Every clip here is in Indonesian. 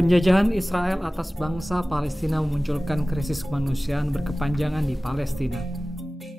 Penjajahan Israel atas bangsa Palestina memunculkan krisis kemanusiaan berkepanjangan di Palestina.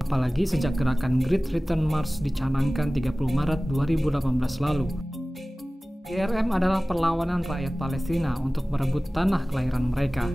Apalagi sejak gerakan Great Return March dicanangkan 30 Maret 2018 lalu. GRM adalah perlawanan rakyat Palestina untuk merebut tanah kelahiran mereka.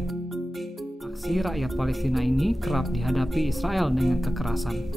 Aksi rakyat Palestina ini kerap dihadapi Israel dengan kekerasan.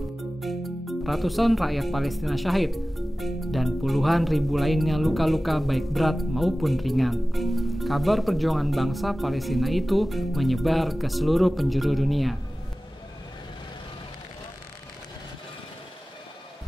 Ratusan rakyat Palestina syahid dan puluhan ribu lainnya luka-luka baik berat maupun ringan. Kabar perjuangan bangsa Palestina itu menyebar ke seluruh penjuru dunia.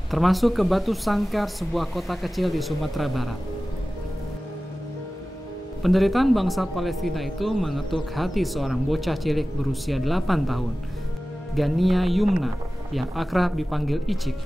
Termasuk ke Batu Sangkar, sebuah kota kecil di Sumatera Barat. Penderitaan bangsa Palestina itu mengetuk hati seorang bocah cilik berusia 8 tahun, Gania Yumna, yang akrab dipanggil Icik.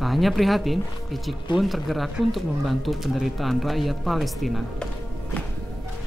Tak hanya prihatin, Icik pun tergerak untuk membantu penderitaan rakyat Palestina.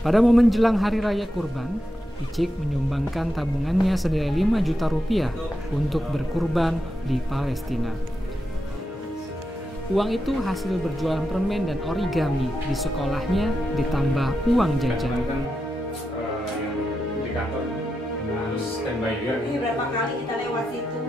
Pada momen jelang Hari Raya Kurban, Icik menyumbangkan tabungannya senilai 5 juta rupiah untuk berkurban di Palestina. Uang itu hasil berjualan permen dan origami di sekolahnya ditambah uang jajan. kan uh, yang di kantor harus standby dia Ini berapa kali kita lewat situ?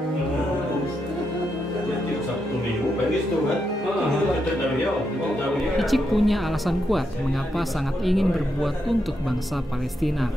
Jadi Sabtu Minggu bagus tuh kan? Icik punya alasan kuat mengapa sangat ingin berbuat untuk bangsa Palestina.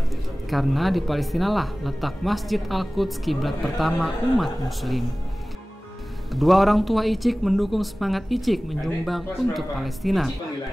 Karena di Palestina lah letak Masjid Al-Quds kiblat pertama umat muslim. Kedua orang tua Icik mendukung semangat Icik menyumbang untuk Palestina.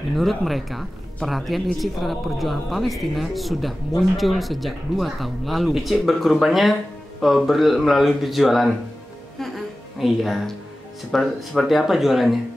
Menurut mereka, perhatian Icik terhadap perjuangan Palestina sudah muncul sejak dua tahun lalu. Icik berkurbannya eh, ber- melalui berjualan. Iya. Seperti seperti apa jualannya?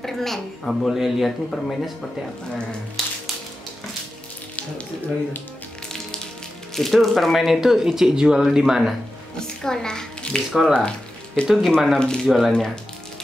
Permen Ah, boleh lihat nih permennya seperti apa. Nah. Itu permen itu Icik jual di mana? di sekolah Di sekolah. Itu gimana berjualannya?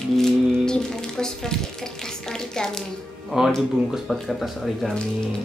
Di dibungkus pakai kertas origami. Oh, dibungkus pakai kertas origami.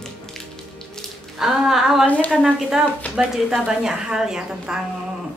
Ah, awalnya karena kita bercerita banyak hal ya tentang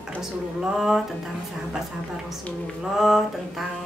Rasulullah, tentang sahabat-sahabat Rasulullah, tentang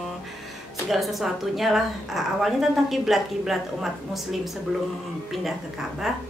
segala sesuatunya lah. Ah, awalnya tentang kiblat kiblat umat Muslim sebelum pindah ke Ka'bah.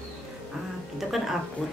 Ah, itu kan akut.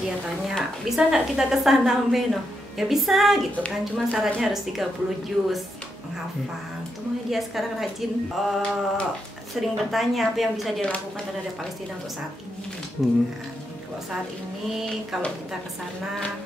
Dia tanya, bisa nggak kita ke sana Mbeno? Ya bisa gitu kan, cuma syaratnya harus 30 juz menghafal. Tuh dia sekarang rajin eh, sering bertanya apa yang bisa dia lakukan terhadap Palestina untuk saat ini. Hmm. Nah, kalau saat ini kalau kita ke sana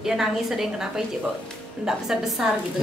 dia nangis sering kenapa Ici kok enggak besar-besar gitu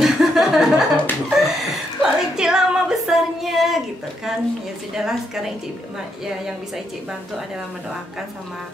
kok kecil lama besarnya gitu kan ya sudahlah sekarang Ici ya yang bisa Ici bantu adalah mendoakan sama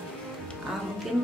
ah, mungkin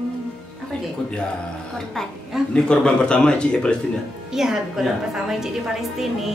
apa deh Ikut ya. Korban. Ini korban pertama Ici ya Palestina. Iya, bukan Ya. bersama Ici di Palestina.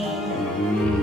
Hmm.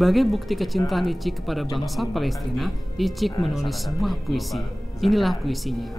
Sebagai bukti kecintaan Icik kepada bangsa Palestina, Icik menulis sebuah puisi. Inilah puisinya.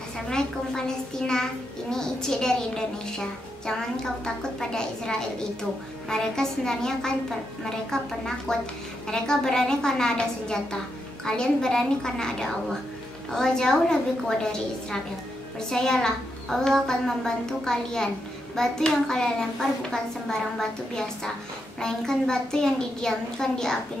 Assalamualaikum Palestina, ini Ici dari Indonesia. Jangan kau takut pada Israel itu. Mereka sebenarnya kan per- mereka penakut. Mereka berani karena ada senjata. Kalian berani karena ada Allah. Allah jauh lebih kuat dari Israel. Percayalah, Allah akan membantu kalian. Batu yang kalian lempar bukan sembarang batu biasa, melainkan batu yang didiamkan di api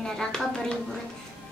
neraka beribu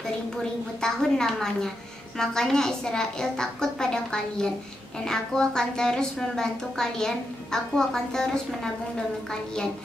beribu-ribu tahun namanya. Makanya Israel takut pada kalian dan aku akan terus membantu kalian. Aku akan terus menabung demi kalian.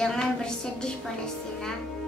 Jangan bersedih Palestina.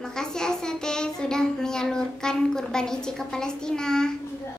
Makasih AST sudah menyalurkan kurban Ici ke Palestina.